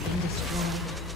Been destroyed.